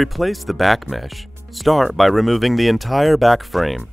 replace the back mesh, start by removing the entire back frame.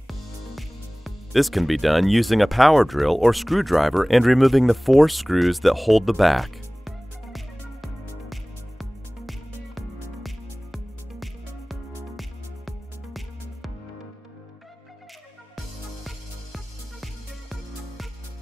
This can be done using a power drill or screwdriver and removing the four screws that hold the back.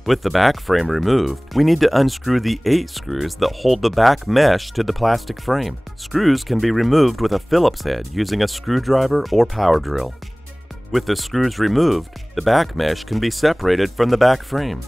With the back frame removed, we need to unscrew the 8 screws that hold the back mesh to the plastic frame. Screws can be removed with a Phillips head using a screwdriver or power drill. With the screws removed, the back mesh can be separated from the back frame.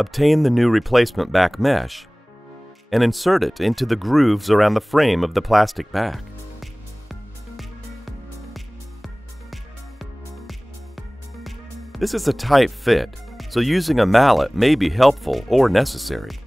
Obtain the new replacement back mesh and insert it into the grooves around the frame of the plastic back. This is a tight fit, so using a mallet may be helpful or necessary.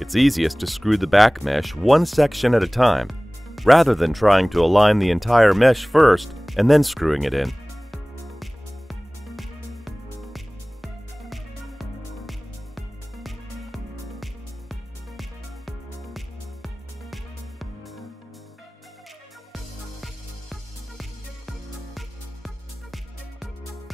It's easiest to screw the back mesh one section at a time, rather than trying to align the entire mesh first and then screwing it in.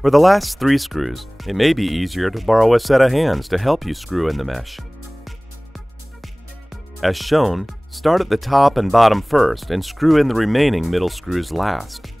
For the last three screws, it may be easier to borrow a set of hands to help you screw in the mesh. As shown, start at the top and bottom first and screw in the remaining middle screws last.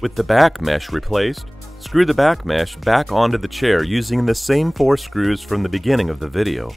With the back mesh replaced, screw the back mesh back onto the chair using the same four screws from the beginning of the video.